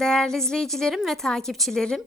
Değerli izleyicilerim ve takipçilerim,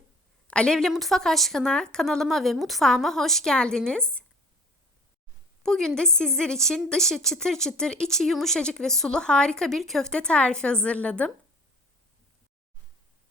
Alevle Mutfak Aşkına kanalıma ve mutfağıma hoş geldiniz. Bugün de sizler için dışı çıtır çıtır, içi yumuşacık ve sulu harika bir köfte tarifi hazırladım.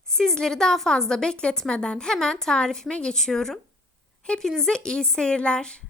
Sizleri daha fazla bekletmeden hemen tarifime geçiyorum. Hepinize iyi seyirler.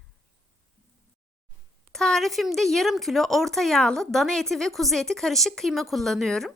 Tarifimde yarım kilo orta yağlı dana eti ve kuzu eti karışık kıyma kullanıyorum.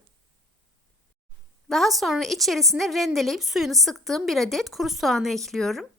Daha sonra içerisine rendeleyip suyunu sıktığım bir adet kuru soğanı ekliyorum.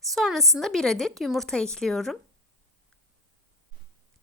Sonrasında bir adet yumurta ekliyorum.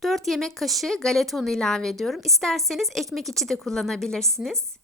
4 yemek kaşığı galeta unu ilave ediyorum. İsterseniz ekmek içi de kullanabilirsiniz.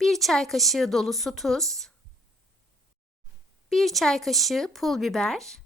1 çay kaşığı dolusu tuz. 1 çay kaşığı pul biber.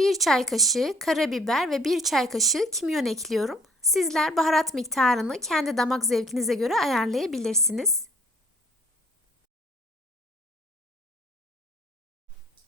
1 çay kaşığı karabiber ve 1 çay kaşığı kimyon ekliyorum. Sizler baharat miktarını kendi damak zevkinize göre ayarlayabilirsiniz.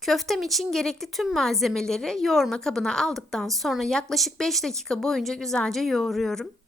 Köftem için gerekli tüm malzemeleri yoğurma kabına aldıktan sonra yaklaşık 5 dakika boyunca güzelce yoğuruyorum.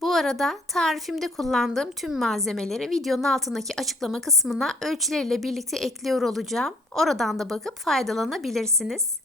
Bu arada tarifimde kullandığım tüm malzemeleri videonun altındaki açıklama kısmına ölçüleriyle birlikte ekliyor olacağım. Oradan da bakıp faydalanabilirsiniz.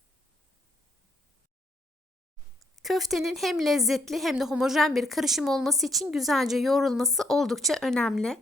Köftenin hem lezzetli hem de homojen bir karışım olması için güzelce yoğrulması oldukça önemli.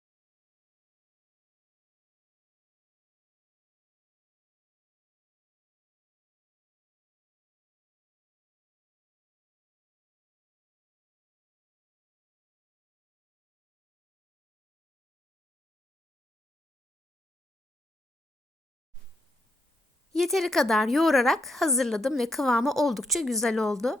Yeteri kadar yoğurarak hazırladım ve kıvamı oldukça güzel oldu.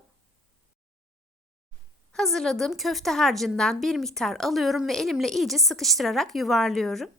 Hazırladığım köfte harcından bir miktar alıyorum ve elimle iyice sıkıştırarak yuvarlıyorum.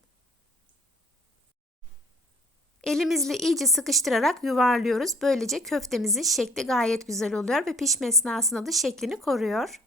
Elimizle iyice sıkıştırarak yuvarlıyoruz. Böylece köftemizin şekli gayet güzel oluyor ve pişme esnasında da şeklini koruyor.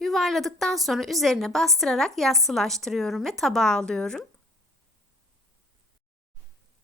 Yuvarladıktan sonra üzerine bastırarak yassılaştırıyorum ve tabağa alıyorum.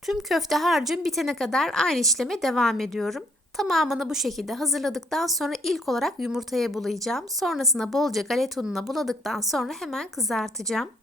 Tüm köfte harcım bitene kadar aynı işleme devam ediyorum. Tamamını bu şekilde hazırladıktan sonra ilk olarak yumurtaya bulayacağım. Sonrasında bolca galeta ununa buladıktan sonra hemen kızartacağım.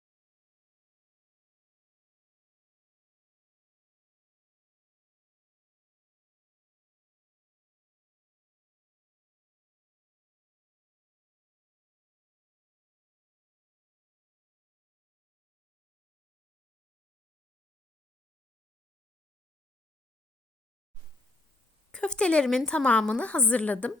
Köftelerimin tamamını hazırladım.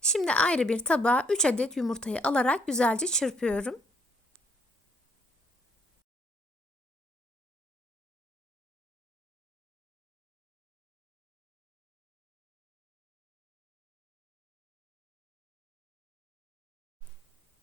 Şimdi ayrı bir tabağa 3 adet yumurtayı alarak güzelce çırpıyorum.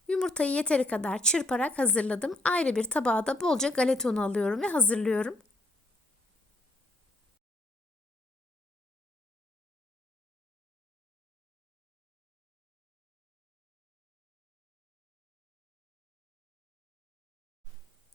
Yumurtayı yeteri kadar çırparak hazırladım. Ayrı bir tabağa da bolca galeta unu alıyorum ve hazırlıyorum.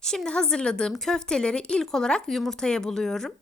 Şimdi hazırladığım köfteleri ilk olarak yumurtaya buluyorum.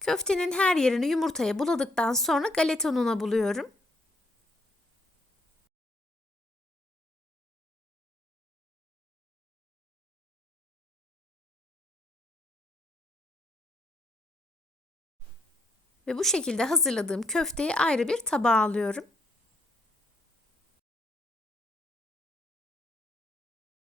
Köftenin her yerini yumurtaya buladıktan sonra galeta ununa buluyorum. Ve bu şekilde hazırladığım köfteyi ayrı bir tabağa alıyorum.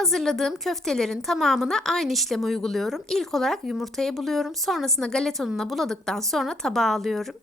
Hazırladığım köftelerin tamamına aynı işlemi uyguluyorum. İlk olarak yumurtayı buluyorum. Sonrasında galeta ununa buladıktan sonra tabağa alıyorum.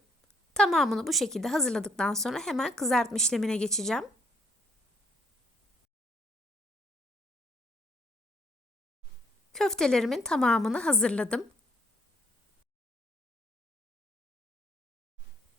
Tamamını bu şekilde hazırladıktan sonra hemen kızartma işlemine geçeceğim. Köftelerimin tamamını hazırladım.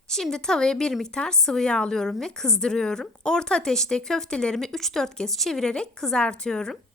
Şimdi tavaya bir miktar sıvı yağ alıyorum ve kızdırıyorum. Orta ateşte köftelerimi 3-4 kez çevirerek kızartıyorum.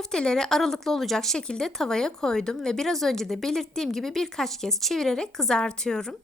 Köfteleri aralıklı olacak şekilde tavaya koydum ve biraz önce de belirttiğim gibi birkaç kez çevirerek kızartıyorum.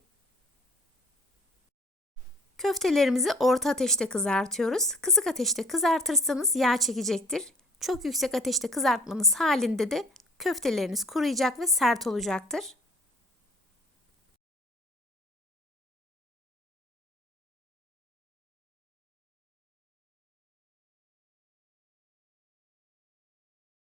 Köftelerimizi orta ateşte kızartıyoruz. Kısık ateşte kızartırsanız yağ çekecektir. Çok yüksek ateşte kızartmanız halinde de köfteleriniz kuruyacak ve sert olacaktır.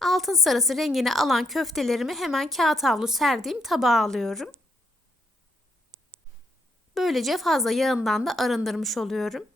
Altın sarısı rengini alan köftelerimi hemen kağıt havlu serdiğim tabağa alıyorum. Böylece fazla yağından da arındırmış oluyorum.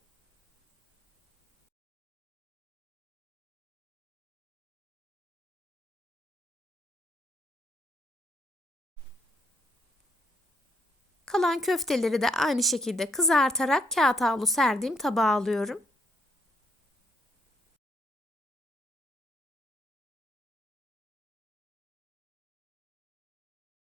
Kalan köfteleri de aynı şekilde kızartarak kağıt havlu serdiğim tabağa alıyorum.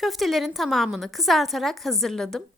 Köftelerin tamamını kızartarak hazırladım.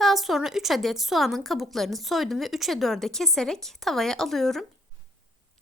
Daha sonra 3 adet soğanın kabuklarını soydum ve 3'e 4'e keserek tavaya alıyorum.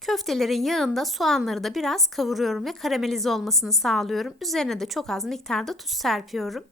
Köftelerin yağında soğanları da biraz kavuruyorum ve karamelize olmasını sağlıyorum. Üzerine de çok az miktarda tuz serpiyorum.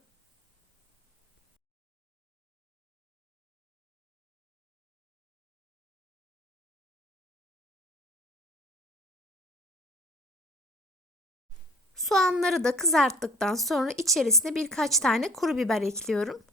Soğanları da kızarttıktan sonra içerisine birkaç tane kuru biber ekliyorum.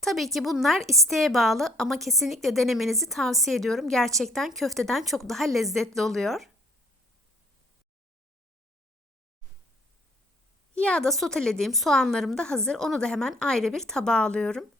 Tabii ki bunlar isteğe bağlı ama kesinlikle denemenizi tavsiye ediyorum. Gerçekten köfteden çok daha lezzetli oluyor. Yağda sotelediğim soğanlarım da hazır. Onu da hemen ayrı bir tabağa alıyorum.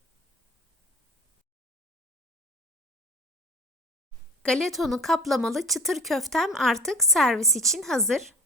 Galetonu kaplamalı çıtır köftem artık servis için hazır.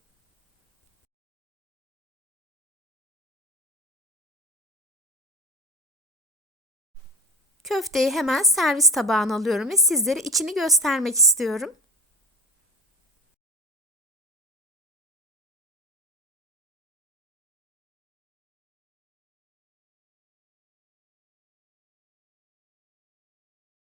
Köfteyi hemen servis tabağına alıyorum ve sizlere içini göstermek istiyorum.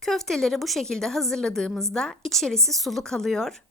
Köfteleri bu şekilde hazırladığımızda içerisi sulu kalıyor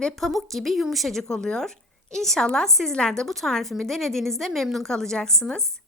ve pamuk gibi yumuşacık oluyor. İnşallah sizler de bu tarifimi denediğinizde memnun kalacaksınız.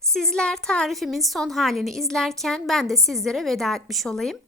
Sizler tarifimin son halini izlerken ben de sizlere veda etmiş olayım.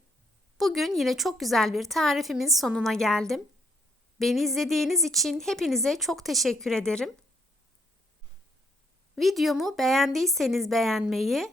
Bugün yine çok güzel bir tarifimin sonuna geldim. Beni izlediğiniz için hepinize çok teşekkür ederim. Videomu beğendiyseniz beğenmeyi,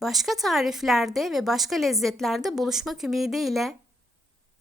Başka tariflerde ve başka lezzetlerde buluşmak ümidiyle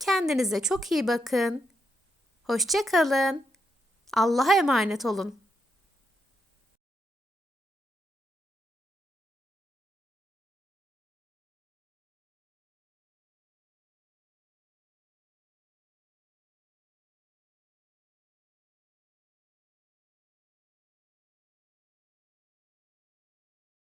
kendinize çok iyi bakın. Hoşça kalın. Allah'a emanet olun.